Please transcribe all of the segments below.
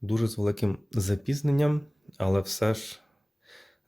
дуже з великим запізненням, але все ж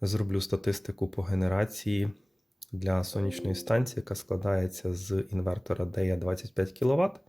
зроблю статистику по генерації для сонячної станції, яка складається з інвертора DEA 25 кВт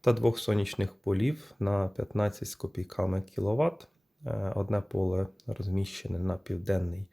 та двох сонячних полів на 15 з копійками кВт. Одне поле розміщене на південний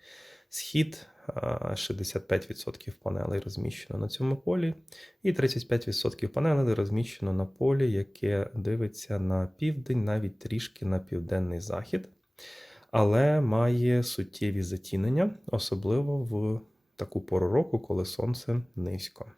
схід, е, 65% панелей розміщено на цьому полі, і 35% панелей розміщено на полі, яке дивиться на південь, навіть трішки на південний захід, але має суттєві затінення, особливо в таку пору року, коли сонце низько.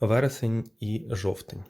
Вересень і жовтень.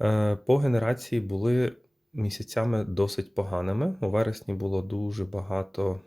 Е, По генерації були місяцями досить поганими. У вересні було дуже багато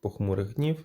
похмурих днів,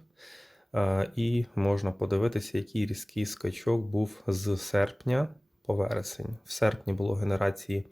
і можна подивитися, який різкий скачок був з серпня по вересень. В серпні було генерації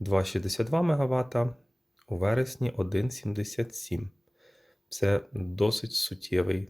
2,62 МВт, у вересні 1,77. Це досить суттєвий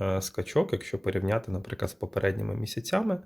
е, скачок, якщо порівняти, наприклад, з попередніми місяцями.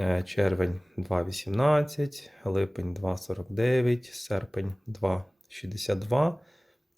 Е, Червень 2,18, липень 2,49, серпень 2,62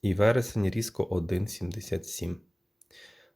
і вересень різко 1,77.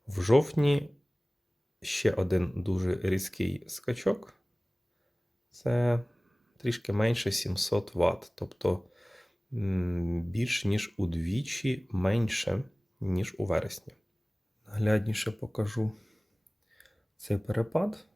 В жовтні ще один дуже різкий скачок. Це трішки менше 700 Вт, тобто більш ніж удвічі менше, ніж у вересні. Наглядніше покажу цей перепад.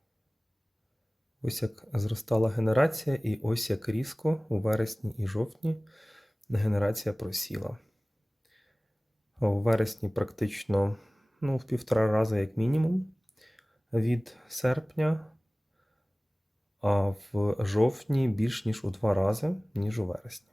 Ось як зростала генерація, і ось як різко у вересні і жовтні генерація просіла. У вересні практично ну, в півтора рази, як мінімум, від серпня, а в жовтні більш ніж у два рази, ніж у вересні.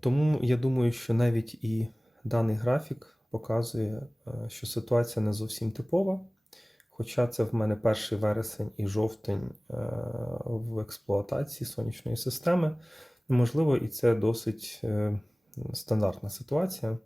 Тому я думаю, що навіть і даний графік показує, е, що ситуація не зовсім типова. Хоча це в мене перший вересень і жовтень е, в експлуатації сонячної системи, можливо, і це досить е, стандартна ситуація.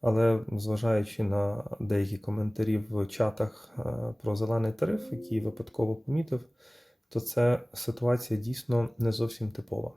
Але зважаючи на деякі коментарі в чатах е, про зелений тариф, які я випадково помітив, то ця ситуація дійсно не зовсім типова.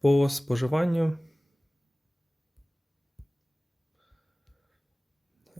По споживанню.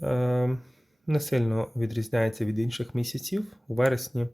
Е, не сильно відрізняється від інших місяців. У вересні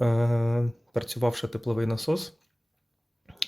е, працював ще тепловий насос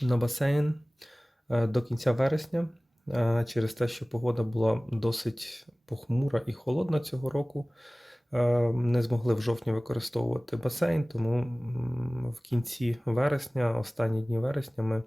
на басейн до кінця вересня. Е, через те, що погода була досить похмура і холодна цього року. Е, не змогли в жовтні використовувати басейн, тому в кінці вересня, останні дні вересня, ми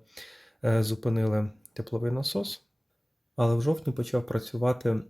е, зупинили тепловий насос. Але в жовтні почав працювати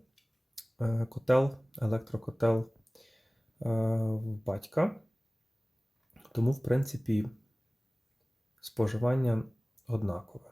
котел, електрокотел батька. Тому, в принципі, споживання однакове.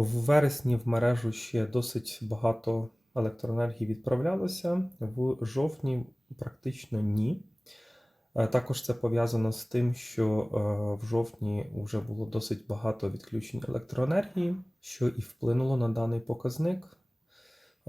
В вересні в мережу ще досить багато електроенергії відправлялося, в жовтні практично ні. Е, Також це пов'язано з тим, що е, в жовтні вже було досить багато відключень електроенергії, що і вплинуло на даний показник.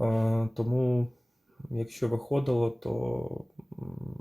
Е, Тому, якщо виходило, то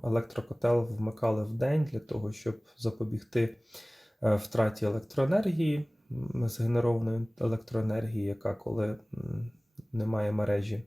електрокотел вмикали в день для того, щоб запобігти втраті електроенергії, згенерованої електроенергії, яка коли немає мережі,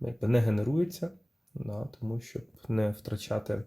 якби не генерується тому щоб не втрачати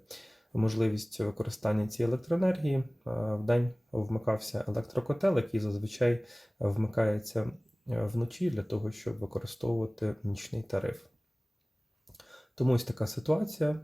можливість використання цієї електроенергії. В день вмикався електрокотел, який зазвичай вмикається е, вночі для того, щоб використовувати нічний тариф. Тому ось така ситуація.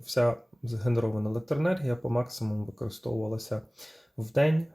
Вся згенерована електроенергія по максимуму використовувалася в день. Е,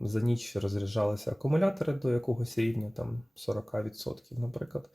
За ніч розряджалися акумулятори до якогось рівня, там 40%, наприклад,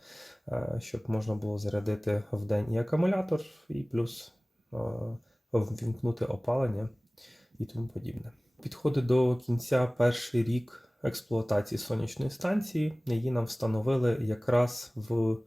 е, щоб можна було зарядити в день і акумулятор, і плюс е, ввімкнути опалення і тому подібне. Підходить до кінця перший рік експлуатації сонячної станції. Її нам встановили якраз в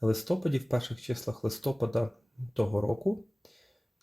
листопаді, в перших числах листопада того року.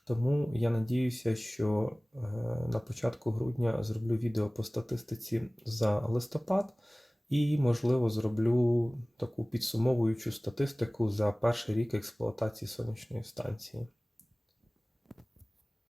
Тому я надіюся, що е, на початку грудня зроблю відео по статистиці за листопад, і, можливо, зроблю таку підсумовуючу статистику за перший рік експлуатації сонячної станції.